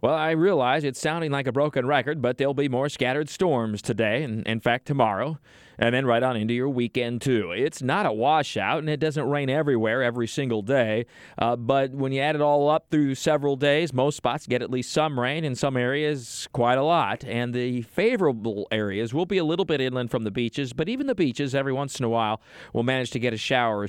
Well, I realize it's sounding like a broken record, but there'll be more scattered storms today, and in fact, tomorrow and then right on into your weekend too. It's not a washout, and it doesn't rain everywhere every single day. Uh, but when you add it all up through several days, most spots get at least some rain. In some areas, quite a lot. And the favorable areas will be a little bit inland from the beaches, but even the beaches, every once in a while, will manage to get a shower or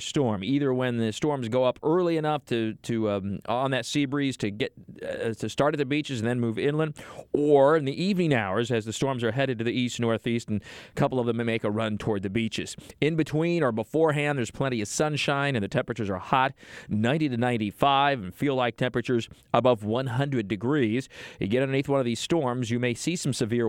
storm. Either when the storms go up early enough to to um, on that sea breeze to get uh, to start at the beaches and then move inland, or in the evening hours as the storms are headed to the east northeast, and a couple of them may make a run toward the beaches. In between or beforehand, there's plenty of sunshine and the temperatures are hot 90 to 95 and feel like temperatures above 100 degrees. You get underneath one of these storms, you may see some severe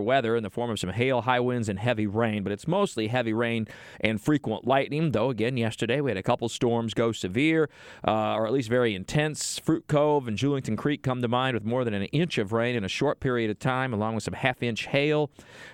weather in the form of some hail, high winds, and heavy rain, but it's mostly heavy rain and frequent lightning. Though, again, yesterday we had a couple storms go severe uh, or at least very intense. Fruit Cove and Julington Creek come to mind with more than an inch of rain in a short period of time, along with some half inch hail.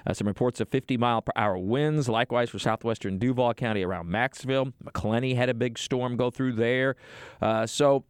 Uh, some reports of 50 mile per hour winds. Likewise for southwestern Duval County around Maxville. Macclenny had a big storm go through there. Uh, so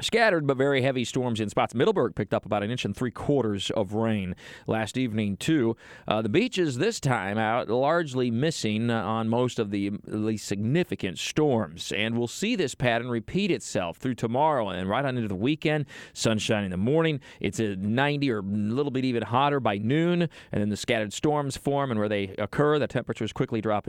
Scattered but very heavy storms in spots. Middleburg picked up about an inch and three quarters of rain last evening, too. Uh, the beaches this time out largely missing on most of the least significant storms. And we'll see this pattern repeat itself through tomorrow and right on into the weekend. Sunshine in the morning. It's a 90 or a little bit even hotter by noon. And then the scattered storms form, and where they occur, the temperatures quickly drop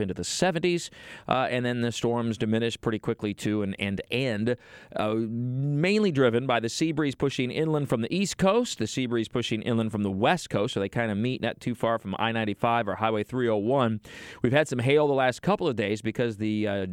into the 70s. Uh, and then the storms diminish pretty quickly, too, and, and end. Uh, mainly mainly driven by the sea breeze pushing inland from the east coast, the sea breeze pushing inland from the west coast, so they kind of meet not too far from I 95 or Highway 301. We've had some hail the last couple of days because the uh,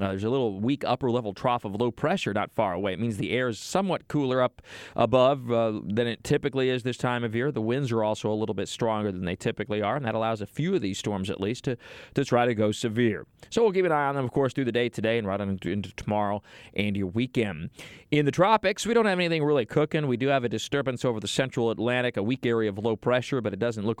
uh, there's a little weak upper level trough of low pressure not far away. It means the air is somewhat cooler up above uh, than it typically is this time of year. The winds are also a little bit stronger than they typically are, and that allows a few of these storms at least to, to try to go severe. So we'll keep an eye on them, of course, through the day today and right on into, tomorrow and your weekend. In the tropics, we don't have anything really cooking. We do have a disturbance over the central Atlantic, a weak area of low pressure, but it doesn't look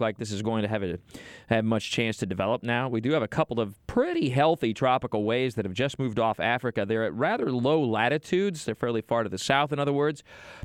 like this is going to have a, have much chance to develop now. We do have a couple of pretty healthy tropical waves that have just just moved off Africa. They're at rather low latitudes. They're fairly far to the south, in other words,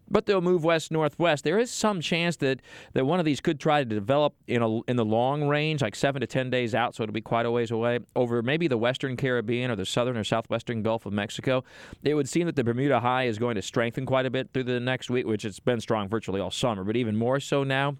but they'll move west northwest. There is some chance that, that one of these could try to develop in, a, in the long range, like seven to 10 days out, so it'll be quite a ways away, over maybe the western Caribbean or the southern or southwestern Gulf of Mexico. It would seem that the Bermuda High is going to strengthen quite a bit through the next week, which it's been strong virtually all summer, but even more so now.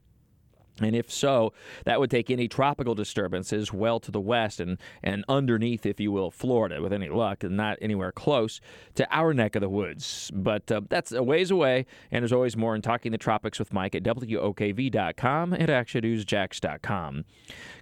And if so, that would take any tropical disturbances well to the west and, and underneath, if you will, Florida with any luck, and not anywhere close to our neck of the woods. But uh, that's a ways away, and there's always more in Talking the Tropics with Mike at WOKV.com and ActionNewsJax.com.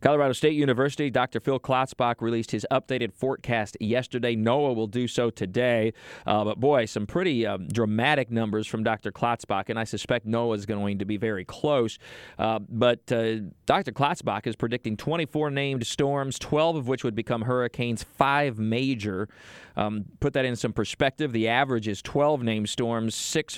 Colorado State University, Dr. Phil Klotzbach released his updated forecast yesterday. NOAA will do so today. Uh, but boy, some pretty um, dramatic numbers from Dr. Klotzbach, and I suspect NOAA is going to be very close. Uh, but uh, Dr. Klotzbach is predicting 24 named storms, 12 of which would become hurricanes, five major. Um, put that in some perspective. The average is 12 named storms, six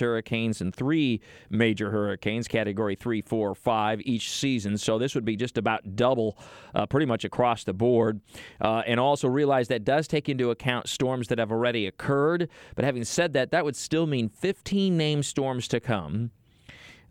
hurricanes, and three major hurricanes, category three, four, five each season. So this would be just about double, uh, pretty much across the board. Uh, and also realize that does take into account storms that have already occurred. But having said that, that would still mean 15 named storms to come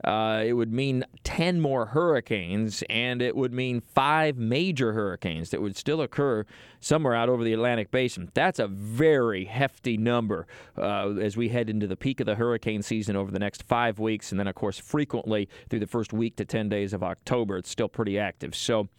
uh, it would mean 10 more hurricanes, and it would mean five major hurricanes that would still occur somewhere out over the Atlantic basin. That's a very hefty number uh, as we head into the peak of the hurricane season over the next five weeks, and then, of course, frequently through the first week to 10 days of October. It's still pretty active. So,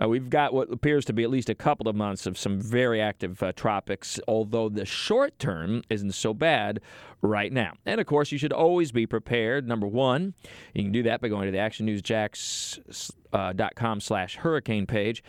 uh, we've got what appears to be at least a couple of months of some very active uh, tropics, although the short term isn't so bad right now. And of course, you should always be prepared. Number one, you can do that by going to the actionnewsjax.com uh, slash hurricane page,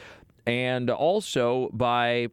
and also by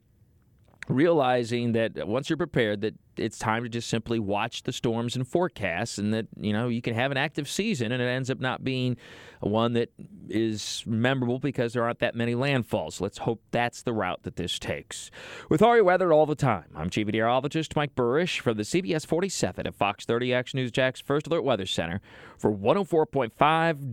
realizing that once you're prepared that it's time to just simply watch the storms and forecasts and that you know you can have an active season and it ends up not being one that is memorable because there aren't that many landfalls. Let's hope that's the route that this takes. With your weather all the time i'm chief meteorologist mike buresh from the cbs 47 at fox 30 action news jax first alert weather center for 104.5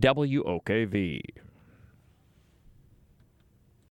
wokv